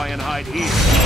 try and hide here.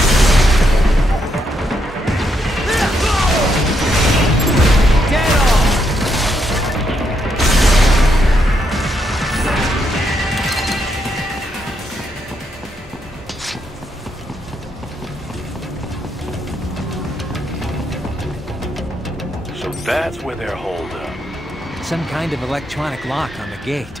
That's where up. Some kind of electronic lock on the gate.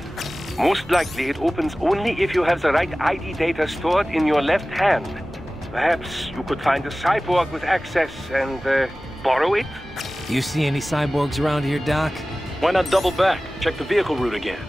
Most likely it opens only if you have the right ID data stored in your left hand. Perhaps you could find a cyborg with access and uh, borrow it? You see any cyborgs around here, Doc? Why not double back? Check the vehicle route again.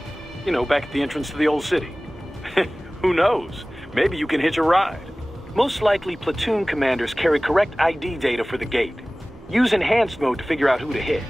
You know, back at the entrance to the old city. Who knows? Maybe you can hitch a ride. Most likely, platoon commanders carry correct ID data for the gate. Use enhanced mode to figure out who to hit.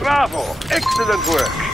Bravo! Excellent work!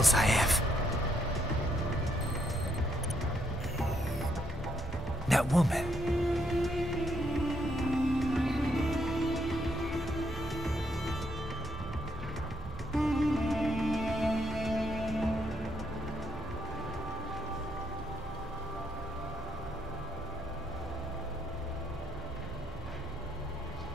Dozaev. That woman.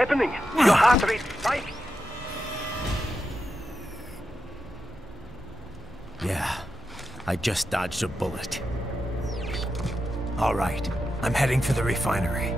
Happening? Your heart rate spiked. Yeah, I just dodged a bullet. All right, I'm heading for the refinery.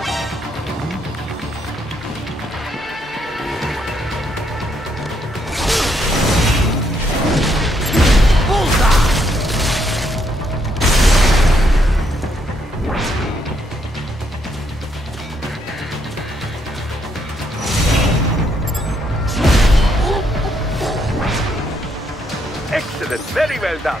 Excellent. Very well done.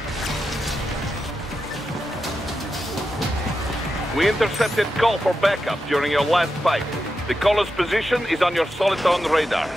We intercepted call for backup during your last fight. The caller's position is on your Soliton radar.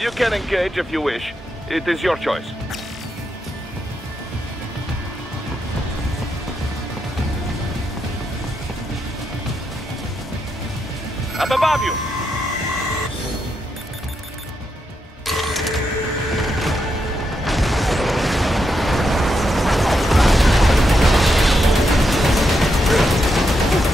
You can engage if you wish. It is your choice. Up above you!